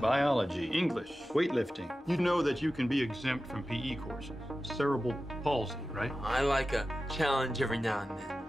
Biology, English, weightlifting. You know that you can be exempt from PE courses. Cerebral palsy, right? I like a challenge every now and then.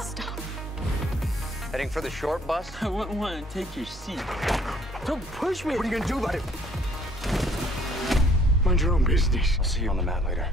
Stop. Heading for the short bus? I wouldn't want to take your seat. Don't push me. What are you gonna do about it? Mind your own business. I'll see you on the mat later.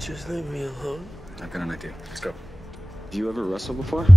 Just leave me alone. I've got an idea. Let's go. Do you ever wrestle before?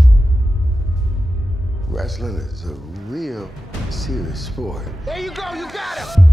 Wrestling is a real serious sport. There you go, you got him!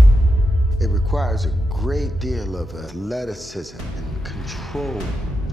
It requires a great deal of athleticism and control.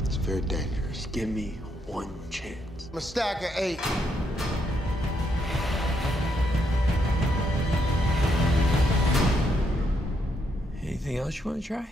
It's very dangerous. Give me one chance. I'm a stack of eight. Anything else you want to try?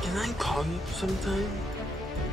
Can I call you sometime?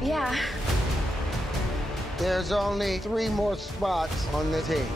Yeah. There's only three more spots on the team.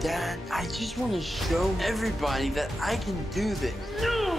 Dad, I just want to show everybody that I can do this.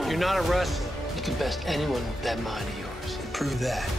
You're not a wrestler. You can best anyone with that mind of yours. Prove that.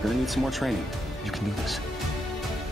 You're gonna need some more training. You can do this.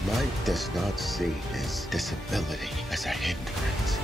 Mike does not see his disability as a hindrance.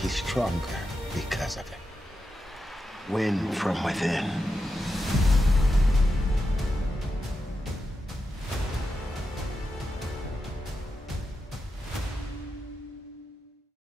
He's stronger because of it. Win from within.